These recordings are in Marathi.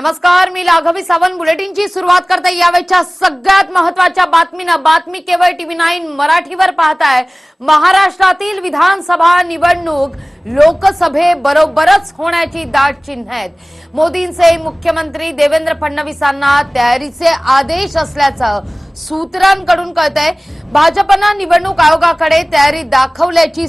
नमस्कार मी लाघवी सावंत. बुलेटिनची सुरुवात करते यावेळच्या सगळ्यात महत्त्वाच्या बातमीनं. बातमी केवळ टीव्ही नाईन मराठीवर पाहताय. महाराष्ट्रातील विधानसभा निवडणूक लोकसभेबरोबरच होण्याची दाट चिन्ह आहेत. मोदींचे मुख्यमंत्री देवेंद्र फडणवीसांना तयारीचे आदेश असल्याचं सूत्रांकडून कळतंय. भाजपनं निवडणूक आयोगाकडे तयारी दाखवल्याची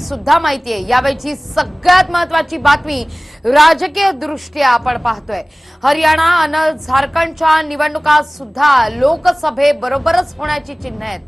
सुद्धा माहिती आहे. यावेळची सगळ्यात महत्वाची बातमी राजकीय दृष्ट्या आपण पाहतोय. हरियाणा आणि झारखंडच्या निवडणुका सुद्धा लोकसभेबरोबरच होण्याची चिन्ह आहेत.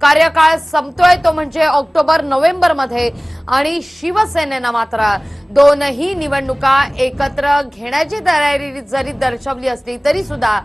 कार्यकाळ संपतोय तो म्हणजे ऑक्टोबर नोव्हेंबरमध्ये आणि शिवसेनेनं मात्र दोनही निवडणुका एकत्र घेण्याची तयारी जरी दर्शवली असली तरी सुद्धा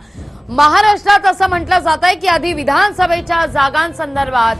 महाराष्ट्रात असं म्हटलं जात आहे की आधी विधानसभेच्या जागांसंदर्भात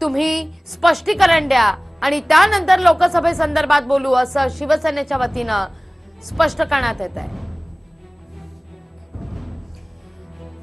तुम्ही स्पष्टीकरण द्या आणि त्यानंतर लोकसभेसंदर्भात बोलू असं शिवसेनेच्या वतीनं स्पष्ट करण्यात येत आहे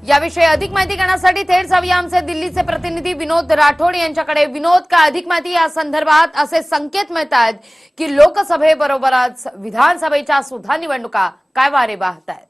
याविषयी अधिक माहिती घेण्यासाठी थेट जाऊया आमचे दिल्लीचे प्रतिनिधी विनोद राठोड यांच्याकडे. विनोद का अधिक माहिती या संदर्भात? असे संकेत मिळत आहेत की लोकसभेबरोबरच विधानसभेच्या सुद्धा निवडणुका काय वारे वाहत आहेत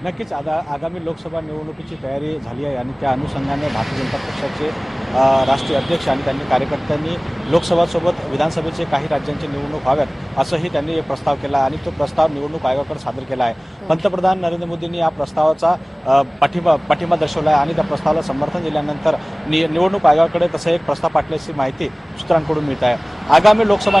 नक्कीच आगा आगामी लोकसभा निवडणुकीची तयारी झाली आहे आणि त्या अनुषंगाने भारतीय जनता पक्षाचे राष्ट्रीय अध्यक्ष आणि त्यांनी कार्यकर्त्यांनी लोकसभासोबत विधानसभेचे काही राज्यांची निवडणूक व्हाव्यात असंही त्यांनी एक प्रस्ताव केला आणि तो प्रस्ताव निवडणूक आयोगाकडे सादर केला आहे. पंतप्रधान नरेंद्र मोदींनी या प्रस्तावाचा पाठिंबा पाठिंबा दर्शवला आहे आणि त्या प्रस्तावाला समर्थन दिल्यानंतर नि निवडणूक आयोगाकडे तसं एक प्रस्ताव पाठवल्याची माहिती सूत्रांकडून मिळत आहे. आगामी लोकसभा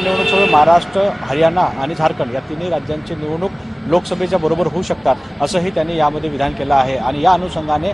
निवडणुकीसोबत महाराष्ट्र हरियाणा आणि झारखंड या तिन्ही राज्यांची निवडणूक लोकसभेच्या बरोबर होऊ शकतात असंही त्यांनी यामध्ये विधान केलं आहे. आणि या अनुषंगाने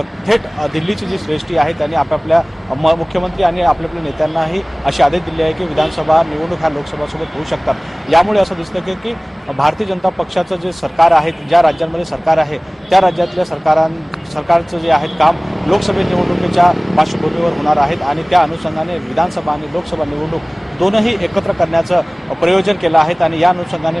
थेट दिल्लीची जी श्रेष्ठी आहे त्यांनी आपापल्या म- मुख्यमंत्री आणि आपल्या आपल्या नेत्यांनाही असे आदेश दिले आहे की विधानसभा निवडणूक ह्या लोकसभासोबत होऊ शकतात. यामुळे असं दिसतं की की भारतीय जनता पक्षाचं जे सरकार आहे ज्या राज्यांमध्ये सरकार आहे त्या राज्यातल्या सरकारां सरकारचं जे आहेत काम लोकसभा निवडणुकीच्या पार्श्वभूमीवर होणार आहेत आणि त्या अनुषंगाने विधानसभा आणि लोकसभा निवडणूक दोनही एकत्र करण्याचं प्रयोजन केलं आहे आणि या अनुषंगाने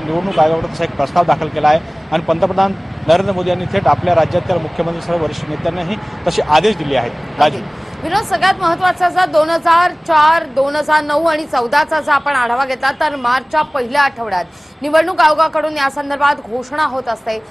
निवडणूक आयोगाकडे तसा एक प्रस्ताव दाखल केला आहे. आणि पंतप्रधान नरेंद्र मोदी यांनी थेट आपल्या राज्यातील मुख्यमंत्री सर्व वरिष्ठ नेत्यांनाही तसे आदेश दिले आहेत. राजू विनोद सगळ्यात महत्त्वाचा जर दोन हजार चार दोन हजार नऊ आणि चौदाचा जर आपण आढावा घेतला तर मार्चच्या पहिल्या आठवड्यात निवडणूक आयोगाकडून या संदर्भात घोषणा होत असते.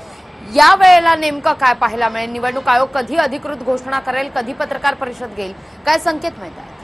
या वेळेला नेमकं काय पाहायला मिळेल? निवडणूक आयोग कधी अधिकृत घोषणा करेल? कधी पत्रकार परिषद घेईल? काय संकेत मिळत आहेत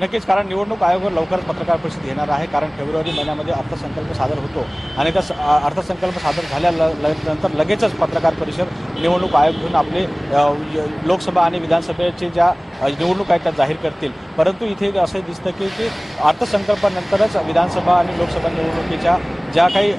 नक्कीच कारण निवडणूक आयोग लवकरच पत्रकार परिषद घेणार आहे कारण फेब्रुवारी महिन्यामध्ये अर्थसंकल्प सादर होतो. आणि त्या अर्थसंकल्प सादर झाल्यानंतर लगेचच पत्रकार परिषद निवडणूक आयोग घेऊन आपले य- लोकसभा आणि विधानसभेचे ज्या निवडणूक आहेत त्या जाहीर करतील. परंतु इथे असं दिसतं की की अर्थसंकल्पानंतरच विधानसभा आणि लोकसभा निवडणुकीच्या ज्या काही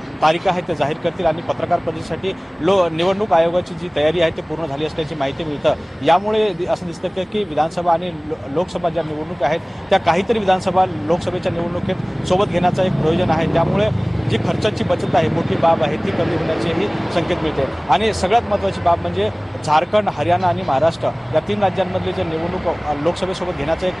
तारीख आहे ते जाहीर करतील आणि पत्रकार परिषदेसाठी लो निवडणूक आयोगाची जी तयारी आहे ते पूर्ण झाली असल्याची माहिती मिळतं. यामुळे असं दिसतं की- की विधानसभा आणि लो- लोकसभा ज्या निवडणूक आहेत त्या काहीतरी विधानसभा लोकसभेच्या निवडणुकीत सोबत घेण्याचं एक प्रयोजन आहे. त्यामुळे जी खर्चाची बचत आहे मोठी बाब आहे ती कमी होण्याचीही संकेत मिळते. आणि सगळ्यात महत्त्वाची बाब म्हणजे झारखंड हरियाणा आणि महाराष्ट्र या तीन राज्यांमधले जे निवडणूक लोकसभेसोबत घेण्याचं एक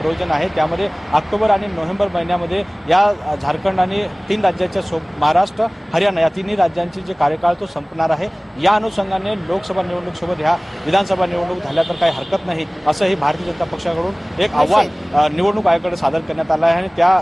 प्रयोजन आहे. त्यामध्ये ऑक्टोबर आणि नोव्हेंबर महिन्यामध्ये या झारखंड आणि तीन राज्याच्या सो महाराष्ट्र हरियाणा या तिन्ही राज्यांची जे कार्यकाळ तो संपणार आहे. या अनुषंगाने लोकसभा निवडणूक सोबत ह्या विधानसभा निवडणूक झाल्या तर काही हरकत नाही. असंही भारतीय जनता पक्षाकडून एक आव्हान निवडणूक आयोगाकडे सादर करण्यात आलं आहे आणि त्या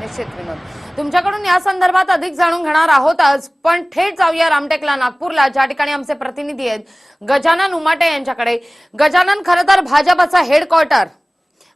निश्चित विनोद. तुमच्याकडून या संदर्भात अधिक जाणून घेणार आहोतच पण थेट जाऊया रामटेकला नागपूरला ज्या ठिकाणी आमचे प्रतिनिधी आहेत गजानन उमाटे यांच्याकडे. गजानन खरं तर भाजपचा हेडक्वार्टर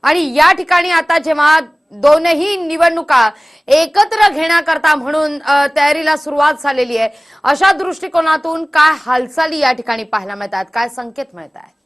आणि या ठिकाणी आता जेव्हा दोनही निवडणुका एकत्र घेण्याकरता म्हणून तयारीला सुरुवात झालेली आहे अशा दृष्टिकोनातून काय हालचाली या ठिकाणी पाहायला मिळतात? काय संकेत मिळत आहेत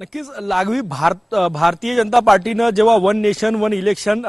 नक्कीच लागवी भारत भारतीय जनता पार्टीनं जेव्हा वन नेशन वन इलेक्शन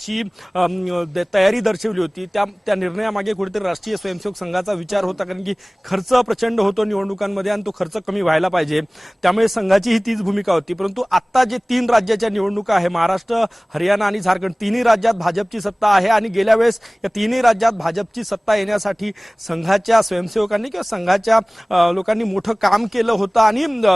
ची द- तयारी दर्शवली होती त्या त्या निर्णयामागे कुठेतरी राष्ट्रीय स्वयंसेवक संघाचा विचार होता कारण की खर्च प्रचंड होतो निवडणुकांमध्ये आणि तो खर्च कमी व्हायला पाहिजे. त्यामुळे संघाचीही तीच भूमिका होती. परंतु आत्ता जे तीन राज्याच्या निवडणुका आहे महाराष्ट्र हरियाणा आणि झारखंड तिन्ही राज्यात भाजपची सत्ता आहे आणि गेल्या वेळेस या तिन्ही राज्यात भाजपची सत्ता येण्यासाठी संघाच्या स्वयंसेवकांनी किंवा संघाच्या लोकांनी मोठं काम केलं होतं आणि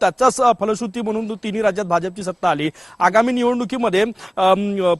त्याचाच फलश्रुती म्हणून तिन्ही राज्यात भाजपची सत्ता आली. आगामी निवडणुकीमध्ये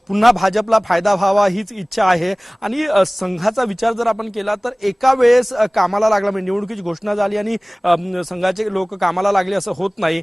पुन्हा भाजपला फायदा व्हावा हीच इच्छा आहे. आणि संघाचा विचार जर आपण केला तर एका वेळेस कामाला लागला म्हणजे निवडणुकीची घोषणा झाली आणि संघाचे लोक कामाला लागले असं होत नाही.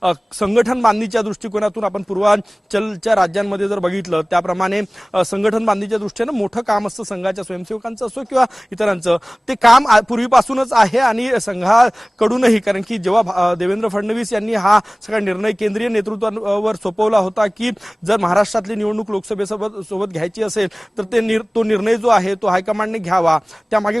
संघटन बांधणीच्या दृष्टिकोनातून आपण पूर्वांचलच्या राज्यांमध्ये जर बघितलं त्याप्रमाणे संघटन बांधणीच्या दृष्टीनं मोठं काम असतं संघाच्या स्वयंसेवकांचं असो किंवा इतरांचं. ते काम पूर्वीपासूनच आहे आणि संघाकडूनही कारण की जेव्हा देवेंद्र फडणवीस यांनी हा सगळा निर्णय केंद्रीय नेतृत्वावर सोपवला होता की जर महाराष्ट्रातली निवडणूक लोकसभेसोबत सोबत घ्यायची असेल तर ते निर- तो निर्णय जो आहे तो हायकमांडने घ्यावा. त्यामागे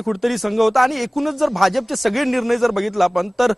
कुठेतरी संघ होता. आणि एकूणच जर भाजपचे सगळे निर्णय जर बघितला आपण तर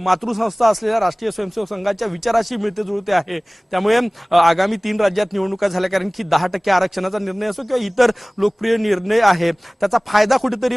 मातृसंस्था असलेल्या राष्ट्रीय स्वयंसेवक संघाच्या विचाराशी मिळते जुळते आहे. त्यामुळे आगामी तीन राज्यात निवडणुका झाल्या कारण की दहा टक्के आरक्षणाचा निर्णय असो किंवा इतर लोकप्रिय निर्णय आहे. त्याचा फायदा कुठेतरी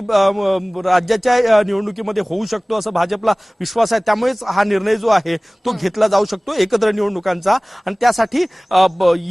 राज्याच्या निवडणुकीमध्ये होऊ शकतो असं भाजपला विश्वास आहे. त्यामुळेच हा निर्णय जो आहे तो घेतला जाऊ शकतो एकत्र निवडणुकांचा. आणि त्यासाठी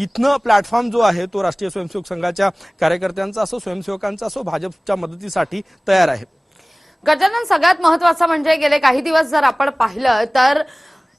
इथनं प्लॅटफॉर्म जो आहे तो राष्ट्रीय स्वयंसेवक संघाच्या कार्यकर्त्यांचा असो स्वयंसेवकांचा असो भाजपच्या मदतीसाठी तयार आहे. गजानन सगळ्यात महत्वाचं म्हणजे गेले काही दिवस जर आपण पाहिलं तर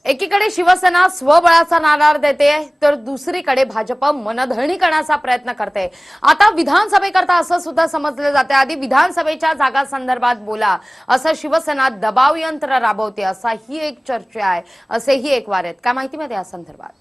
एकीकडे शिवसेना स्वबळाचा नाणार देते तर दुसरीकडे भाजप मनधरणी करण्याचा प्रयत्न करते. आता विधानसभेकरता असं सुद्धा समजलं जाते आधी विधानसभेच्या जागा संदर्भात बोला. असं शिवसेना दबाव यंत्र राबवते असा ही एक चर्चा आहे. असेही एक वार आहेत. काय माहिती मध्ये या संदर्भात?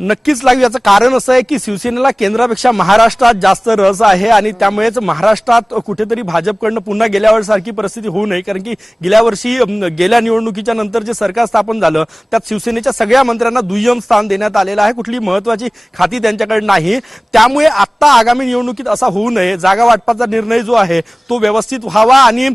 नक्कीच लागू. याचं कारण असं आहे की शिवसेनेला केंद्रापेक्षा महाराष्ट्रात जास्त रस आहे आणि त्यामुळेच महाराष्ट्रात कुठेतरी भाजपकडनं पुन्हा गेल्या वर्षासारखी परिस्थिती होऊ नये. कारण की गेल्या वर्षी गेल्या निवडणुकीच्या नंतर जे सरकार स्थापन झालं त्यात शिवसेनेच्या सगळ्या मंत्र्यांना दुय्यम स्थान देण्यात आलेलं आहे. कुठली महत्वाची खाती त्यांच्याकडे नाही. त्यामुळे आत्ता आगामी निवडणुकीत असा होऊ नये. जागा वाटपाचा निर्णय जो आहे तो व्यवस्थित व्हावा आणि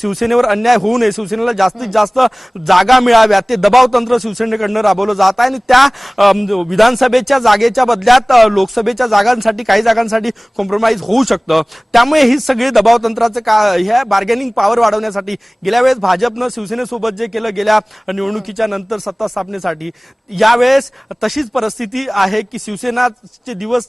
शिवसेनेवर अन्याय होऊ नये. शिवसेनेला जास्तीत जास्त जागा मिळाव्या ते दबाव तंत्र शिवसेनेकडनं राबवलं जात आहे आणि त्या विधानसभेच्या जागेच्या बदल्यात लोकसभेच्या जागांसाठी काही जागांसाठी कॉम्प्रोमाइज होऊ शकतं. त्यामुळे ही सगळी दबाव तंत्राचं का ह्या बार्गेनिंग पॉवर वाढवण्यासाठी. गेल्या वेळेस भाजपनं शिवसेनेसोबत जे केलं गेल्या निवडणुकीच्या नंतर सत्ता स्थापनेसाठी यावेळेस तशीच परिस्थिती आहे की शिवसेनाचे दिवस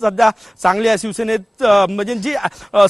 सध्या चांगले आहे. शिवसेनेत म्हणजे जी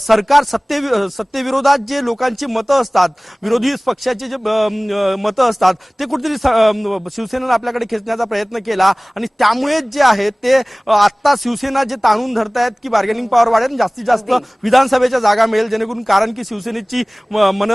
सरकार सत्ते सत्तेविरोधात जे लोकांची मतं असतात विरोधी पक्षाचे जे मतं असतात ते कुठेतरी शिवसेनेनं आपल्याकडे खेचण्याचा प्रयत्न केला आणि त्यामुळे जे आहे ते अ, आत्ता शिवसेना जे ताणून धरतायत की बार्गेनिंग पॉवर वाढेल आणि जास्तीत जास्त विधानसभेच्या जागा मिळेल जेणेकरून कारण की शिवसेनेची मन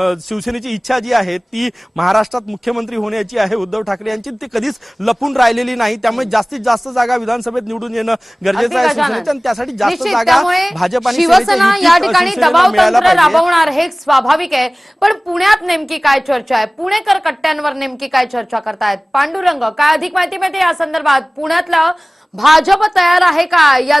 शिवसेनेची इच्छा जी आहे ती महाराष्ट्रात मुख्यमंत्री होण्याची आहे उद्धव ठाकरे यांची ती कधीच लपून राहिलेली नाही. त्यामुळे जास्तीत जास्त जागा विधानसभेत निवडून येणं गरजेचं आहे. शिवसेनेच्या आणि त्यासाठी जास्त जागा भाजप आणि शिवसेना या ठिकाणी दबाव तंत्र. राबवणार हे स्वाभाविक आहे. पण पुण्यात नेमकी काय चर्चा आहे? पुणेकर कट्ट्यांवर नेमकी काय चर्चा करतायत? पांडुरंग काय अधिक माहिती मिळते या संदर्भात? पुण्यातलं भाजप तयार आहे का? या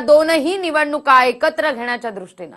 दोनही निवडणुका एकत्र घेण्याच्या दृष्टीनं.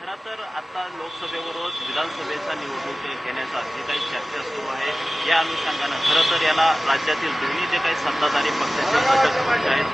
खरं तर आता लोकसभेवरच विधानसभेचा निवडणूक घेण्याचा जे काही चर्चा सुरू आहे या अनुषंगानं खरं तर याला राज्यातील दोन्ही जे काही सत्ताधारी पक्षाचे घटक पक्ष आहेत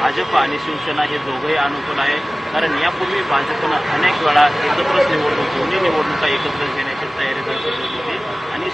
भाजप आणि शिवसेना हे दोघंही अनुकूल आहे. कारण यापूर्वी भाजपनं अनेक वेळा एकत्रच निवडणूक दोन्ही निवडणुका एकत्र घेण्याची तयारी दर्शवली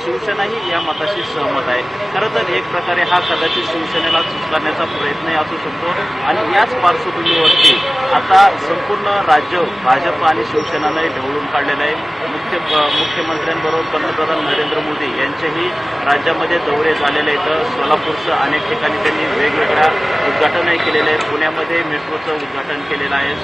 शिवसेनाही या मताशी सहमत आहे. खरं तर एक प्रकारे हा कदाचित शिवसेनेला चुचकारण्याचा प्रयत्नही असू शकतो आणि याच पार्श्वभूमीवरती आता संपूर्ण राज्य भाजप आणि शिवसेनाने ढवळून काढलेलं आहे. मुख्य मुख्यमंत्र्यांबरोबर पंतप्रधान नरेंद्र मोदी यांचेही राज्यामध्ये दौरे झालेले आहेत. सोलापूरचं अनेक ठिकाणी त्यांनी वेगवेगळ्या उद्घाटनही केलेले आहे पुण्यामध्ये मेट्रोचं उद्घाटन केलेलं आहे.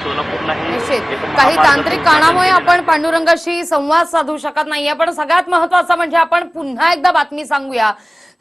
सोलापूरलाही काही तांत्रिक कारणामुळे. आपण पांडुरंगाशी संवाद साधू शकत नाहीये. पण सगळ्यात महत्वाचं म्हणजे आपण पुन्हा एकदा बातमी सांगूया.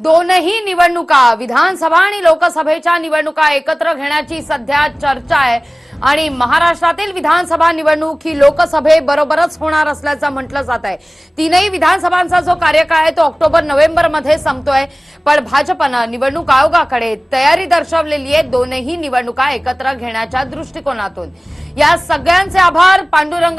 दोनही निवडणुका विधानसभा आणि लोकसभेच्या निवडणुका एकत्र घेण्याची सध्या चर्चा आहे. आणि महाराष्ट्रातील विधानसभा निवडणूक ही लोकसभेबरोबरच होणार असल्याचं म्हटलं जात आहे. तीनही विधानसभांचा जो कार्यकाळ आहे तो ऑक्टोबर नोव्हेंबरमध्ये संपतोय. पण भाजपनं निवडणूक आयोगाकडे तयारी दर्शवलेली आहे. दोनही निवडणुका एकत्र घेण्याच्या दृष्टिकोनातून. या सगळ्यांचे आभार पांडुरंग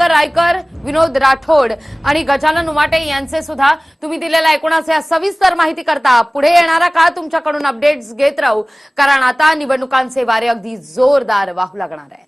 रायकर विनोद राठोड आणि गजानन उमाटे यांचे सुद्धा. तुम्ही दिलेल्या एकूणच या सविस्तर माहिती करता. पुढे येणारा काळ तुमच्याकडून अपडेट्स घेत राहू. कारण आता निवडणुकांचे वारे अगदी जोरदार वाहू लागणार आहेत.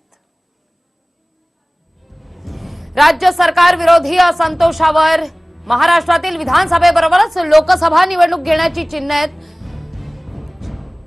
राज्य सरकार विरोधी असंतोषावर. महाराष्ट्रातील विधानसभेबरोबरच लोकसभा निवडणूक घेण्याची चिन्ह आहेत.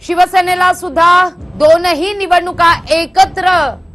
शिवसेनेला सुद्धा दोनही निवडणुका एकत्र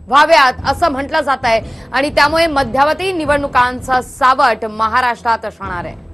व्हाव्यात असं म्हटलं जात आहे आणि त्यामुळे मध्यावधी निवडणुकांचा सावट महाराष्ट्रात असणार आहे.